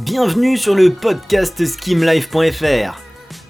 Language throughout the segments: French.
Bienvenue sur le podcast skimlife.fr.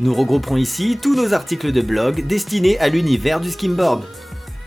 Nous regrouperons ici tous nos articles de blog destinés à l'univers du skimboard.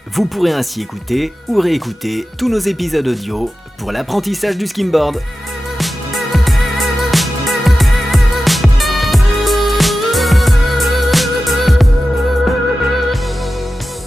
Vous pourrez ainsi écouter ou réécouter tous nos épisodes audio pour l'apprentissage du skimboard.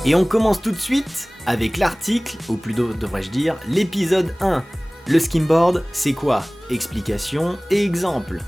Et on commence tout de suite avec l'article, ou plutôt devrais-je dire l'épisode 1. Le skimboard, c'est quoi? Explication et exemple.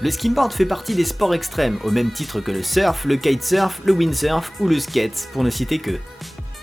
Le skimboard fait partie des sports extrêmes, au même titre que le surf, le kitesurf, le windsurf ou le skate, pour ne citer que.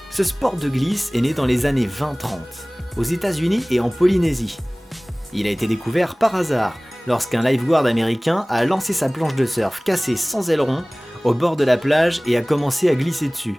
Ce sport de glisse est né dans les années 20-30, aux États-Unis et en Polynésie. Il a été découvert par hasard, lorsqu'un lifeguard américain a lancé sa planche de surf cassée sans aileron au bord de la plage et a commencé à glisser dessus.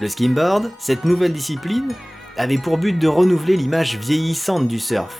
Le skimboard, cette nouvelle discipline, avait pour but de renouveler l'image vieillissante du surf.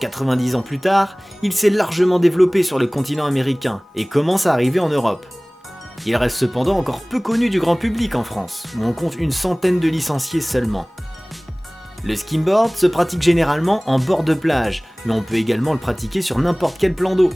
90 ans plus tard, il s'est largement développé sur le continent américain et commence à arriver en Europe. Il reste cependant encore peu connu du grand public en France, où on compte une centaine de licenciés seulement. Le skimboard se pratique généralement en bord de plage, mais on peut également le pratiquer sur n'importe quel plan d'eau.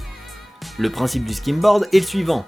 Le principe du skimboard est le suivant.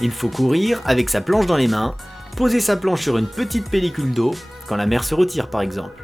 Il faut courir avec sa planche dans les mains, poser sa planche sur une petite pellicule d'eau, quand la mer se retire par exemple,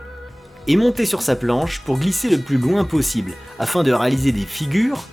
et monter sur sa planche pour glisser le plus loin possible, afin de réaliser des figures,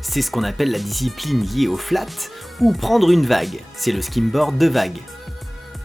c'est ce qu'on appelle la discipline liée au flat, ou prendre une vague, c'est le skimboard de vague.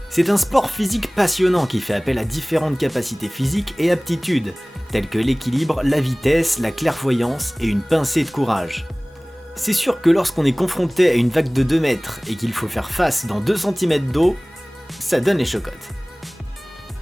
C'est un sport physique passionnant qui fait appel à différentes capacités physiques et aptitudes, telles que l'équilibre, la vitesse, la clairvoyance et une pincée de courage. C'est sûr que lorsqu'on est confronté à une vague de 2 mètres et qu'il faut faire face dans 2 cm d'eau, ça donne les chocottes.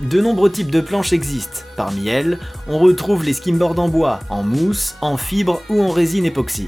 De nombreux types de planches existent. Parmi elles, on retrouve les skimboards en bois, en mousse, en fibre ou en résine époxy.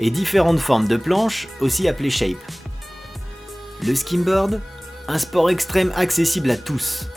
Et différentes formes de planches, aussi appelées shape. Le skimboard Un sport extrême accessible à tous.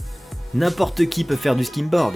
N'importe qui peut faire du skimboard.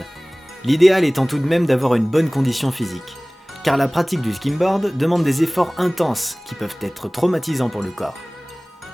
L'idéal étant tout de même d'avoir une bonne condition physique. Car la pratique du skimboard demande des efforts intenses qui peuvent être traumatisants pour le corps.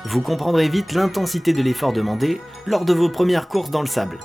Vous comprendrez vite l'intensité de l'effort demandé lors de vos premières courses dans le sable.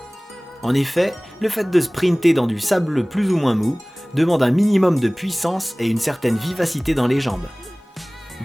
En effet, le fait de sprinter dans du sable plus ou moins mou demande un minimum de puissance et une certaine vivacité dans les jambes.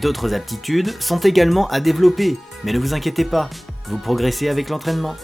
D'autres aptitudes sont également à développer, mais ne vous inquiétez pas, vous progressez avec l'entraînement.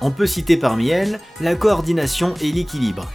On peut citer parmi elles la coordination et l'équilibre.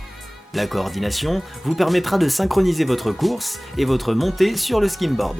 La coordination vous permettra de synchroniser votre course et votre montée sur le skimboard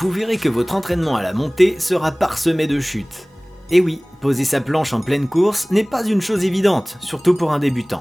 vous verrez que votre entraînement à la montée sera parsemé de chutes. Et oui, poser sa planche en pleine course n'est pas une chose évidente, surtout pour un débutant.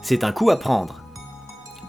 C'est un coup à prendre.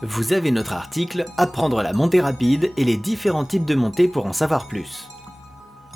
Vous avez notre article Apprendre la montée rapide et les différents types de montées pour en savoir plus.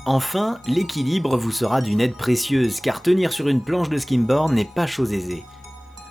Enfin, l'équilibre vous sera d'une aide précieuse car tenir sur une planche de skimboard n'est pas chose aisée.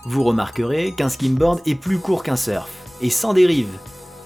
Vous remarquerez qu'un skimboard est plus court qu'un surf et sans dérive,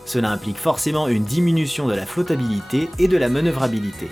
cela implique forcément une diminution de la flottabilité et de la manœuvrabilité.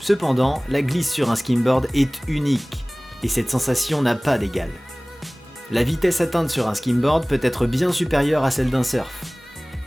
Cependant, la glisse sur un skimboard est unique, et cette sensation n'a pas d'égal. La vitesse atteinte sur un skimboard peut être bien supérieure à celle d'un surf.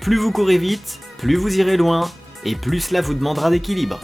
Plus vous courez vite, plus vous irez loin, et plus cela vous demandera d'équilibre.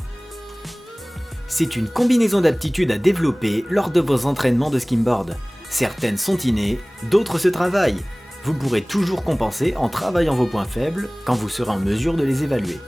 C'est une combinaison d'aptitudes à développer lors de vos entraînements de skimboard. Certaines sont innées, d'autres se travaillent, vous pourrez toujours compenser en travaillant vos points faibles quand vous serez en mesure de les évaluer.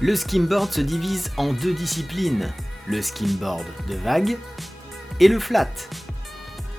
Le skimboard se divise en deux disciplines, le skimboard de vague et le flat.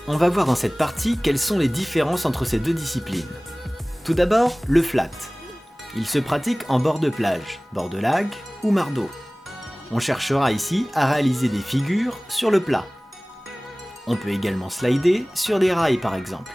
On va voir dans cette partie quelles sont les différences entre ces deux disciplines. Tout d'abord, le flat. Il se pratique en bord de plage, bord de lac ou mar d'eau. On cherchera ici à réaliser des figures sur le plat. On peut également slider sur des rails par exemple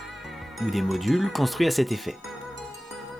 ou des modules construits à cet effet.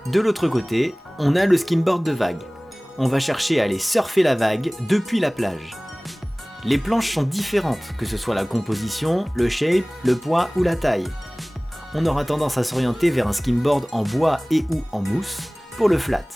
De l'autre côté, on a le skimboard de vague. On va chercher à aller surfer la vague depuis la plage. Les planches sont différentes, que ce soit la composition, le shape, le poids ou la taille. On aura tendance à s'orienter vers un skimboard en bois et ou en mousse pour le flat,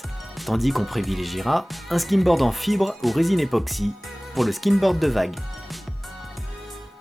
tandis qu'on privilégiera un skimboard en fibre ou résine époxy pour le skimboard de vague.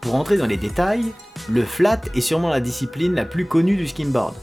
Pour entrer dans les détails, le flat est sûrement la discipline la plus connue du skimboard.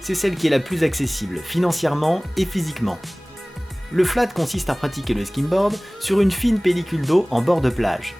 C'est celle qui est la plus accessible financièrement et physiquement. Le flat consiste à pratiquer le skimboard sur une fine pellicule d'eau en bord de plage.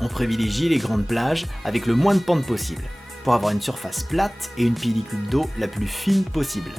On privilégie les grandes plages avec le moins de pente possible. pour avoir une surface plate et une pellicule d'eau la plus fine possible.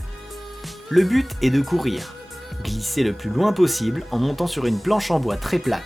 Le but est de courir, glisser le plus loin possible en montant sur une planche en bois très plate.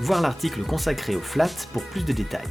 Voir l'article consacré au flat pour plus de détails.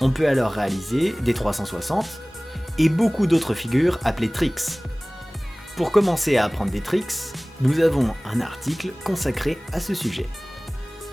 On peut alors réaliser des 360 et beaucoup d'autres figures appelées tricks. Pour commencer à apprendre des tricks, nous avons un article consacré à ce sujet.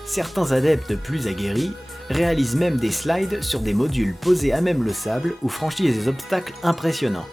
Certains adeptes plus aguerris réalisent même des slides sur des modules posés à même le sable ou franchissent des obstacles impressionnants.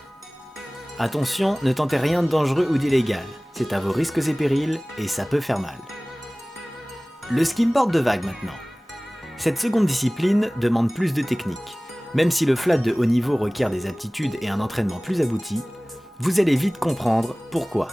Attention, ne tentez rien de dangereux ou d'illégal, c'est à vos risques et périls et ça peut faire mal. Le skimboard de vague maintenant. Cette seconde discipline demande plus de technique. Même si le flat de haut niveau requiert des aptitudes et un entraînement plus abouti, vous allez vite comprendre pourquoi.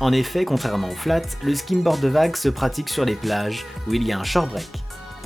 En effet, contrairement au flat, le skimboard de vague se pratique sur les plages où il y a un short break,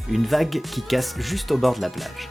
une vague qui casse juste au bord de la plage.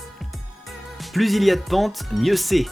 Plus il y a de pentes, mieux c'est.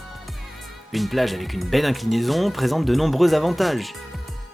Une plage avec une belle inclinaison présente de nombreux avantages.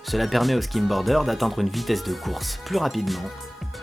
Cela permet au skimboarder d'atteindre une vitesse de course plus rapidement,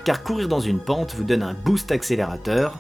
car courir dans une pente vous donne un boost accélérateur,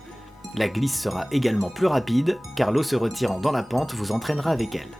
la glisse sera également plus rapide, car l'eau se retirant dans la pente vous entraînera avec elle.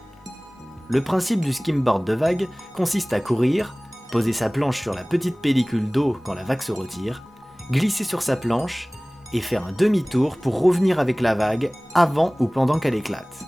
Le principe du skimboard de vague consiste à courir, poser sa planche sur la petite pellicule d'eau quand la vague se retire, glisser sur sa planche et faire un demi-tour pour revenir avec la vague avant ou pendant qu'elle éclate.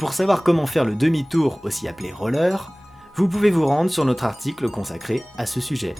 Pour savoir comment faire le demi-tour, aussi appelé roller, vous pouvez vous rendre sur notre article consacré à ce sujet.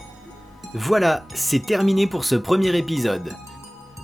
Voilà, c'est terminé pour ce premier épisode.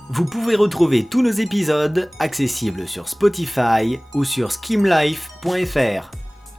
Vous pouvez retrouver tous nos épisodes accessibles sur Spotify ou sur skimlife.fr.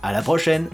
À la prochaine